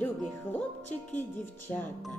любі хлопчики, дівчата.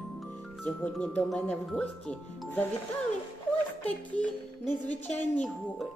Сьогодні до мене в гості завітали ось такі незвичайні го-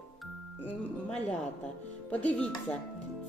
малята. Подивіться,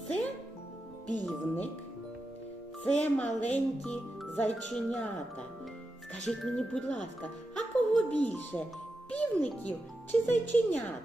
це півник, це маленькі зайченята. Скажіть мені, будь ласка, а кого більше? Півників чи зайченят?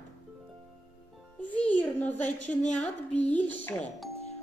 Вірно, зайченят більше.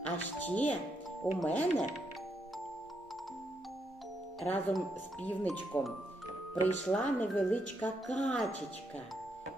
А ще у мене разом з півничком прийшла невеличка качечка.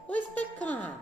Ось така.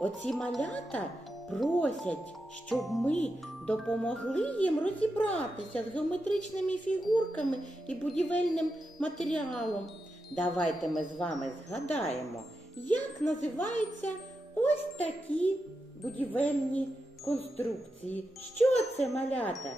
Оці малята просять, щоб ми допомогли їм розібратися з геометричними фігурками і будівельним матеріалом. Давайте ми з вами згадаємо, як називаються ось такі будівельні конструкції. Що це малята?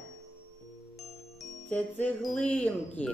Це цеглинки.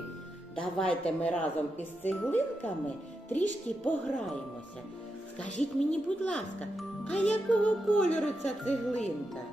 Давайте ми разом із цеглинками трішки пограємося. Скажіть мені, будь ласка, а якого кольору ця цеглинка?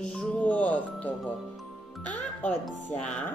Жовтого. А оця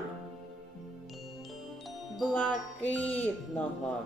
блакитного.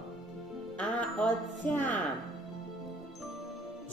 А оця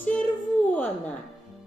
червона.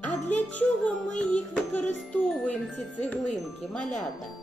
А для чого ми їх використовуємо, ці цеглинки, малята?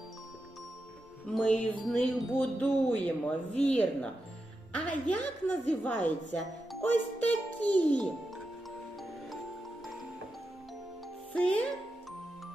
Ми з них будуємо, вірно. А як називаються ось такі? Це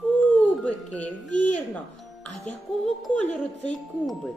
кубики, вірно. А якого кольору цей кубик?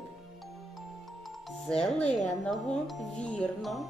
Зеленого, вірно.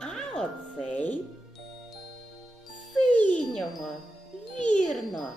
А оцей синього, вірно.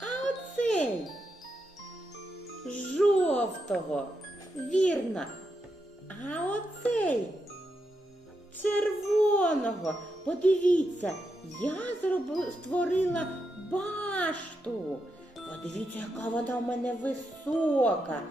А оцей жовтого, вірно. А оцей червоного. Подивіться, я зробила, створила башту. Подивіться, яка вона в мене висока.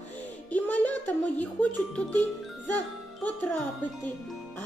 І малята мої хочуть туди потрапити,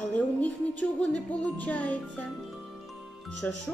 але у них нічого не виходить. Що що?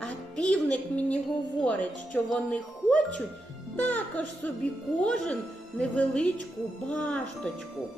А півник мені говорить, що вони хочуть також собі кожен невеличку башточку.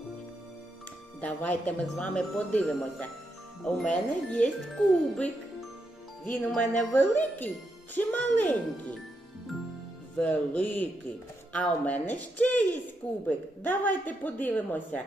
Давайте ми з вами подивимося. У мене є кубик. Він у мене великий чи маленький? Великий. А у мене ще є кубик. Давайте подивимося.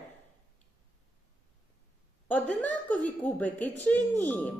Одинакові кубики чи ні?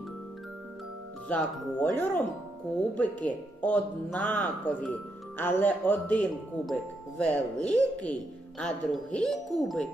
За кольором кубики однакові, але один кубик великий, а другий кубик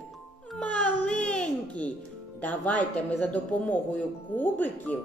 маленький. Давайте ми за допомогою кубиків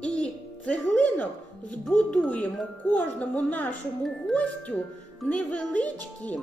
і цеглинок збудуємо кожному нашому гостю невеличкі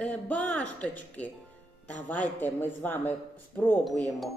е, башточки. Давайте ми з вами спробуємо.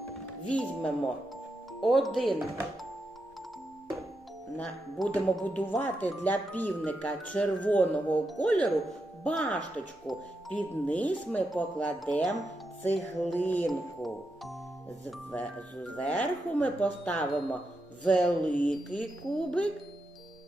Візьмемо один. Будемо будувати для півника червоного кольору башточку. Під низ ми покладемо цеглинку. Зверху ми поставимо великий кубик,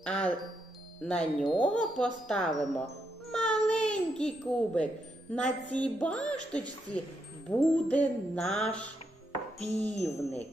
а на нього поставимо маленький кубик. На цій башточці буде наш півник.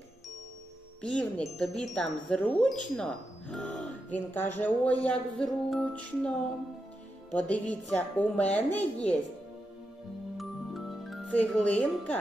Півник, тобі там зручно? Він каже, ой, як зручно. Подивіться, у мене є цеглинка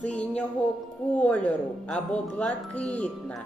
синього кольору або блакитна.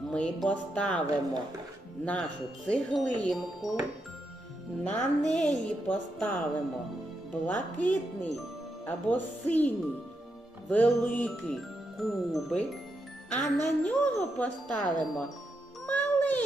Ми поставимо нашу цеглинку, на неї поставимо блакитний або синій великий кубик, а на нього поставимо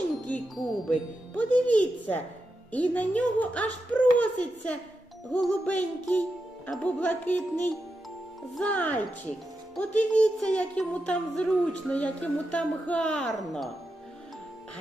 маленький кубик. Подивіться, і на нього аж проситься голубенький або блакитний зайчик. Подивіться, як йому там зручно, як йому там гарно. А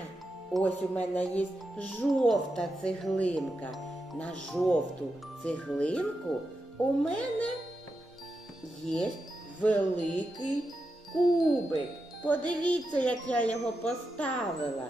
ось у мене є жовта цеглинка. На жовту цеглинку у мене є великий кубик. Подивіться, як я його поставила.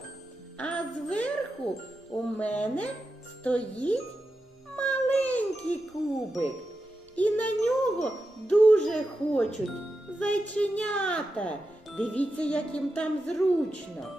А зверху у мене стоїть маленький кубик. І на нього дуже хочуть зайченята. Дивіться, як їм там зручно.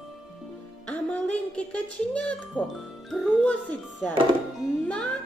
А маленьке каченятко проситься на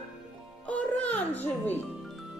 оранжевий.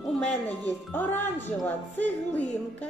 У мене є оранжева цеглинка,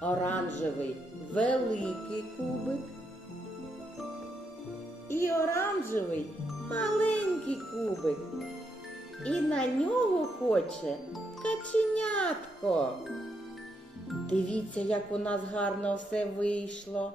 оранжевий великий кубик і оранжевий маленький кубик. І на нього хоче каченятко. Дивіться, як у нас гарно все вийшло.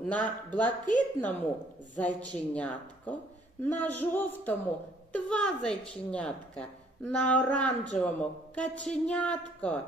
На блакитному зайченятко, на жовтому два зайченятка, на оранжевому каченятко,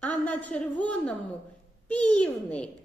а на червоному півник.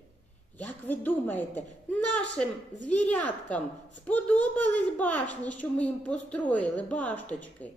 Як ви думаєте, нашим звіряткам сподобались башні, що ми їм построїли, башточки?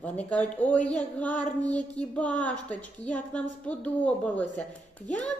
Вони кажуть, ой, як гарні які башточки, як нам сподобалося, як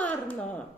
гарно.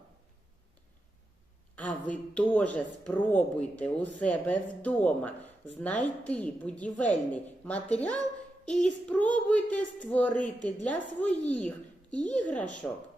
А ви теж спробуйте у себе вдома знайти будівельний матеріал і спробуйте створити для своїх іграшок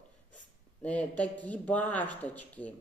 такі башточки.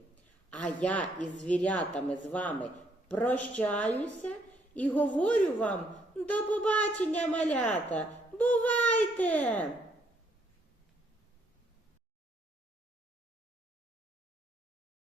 А я із звірятами з вами прощаюся і говорю вам до побачення, малята. Бувайте!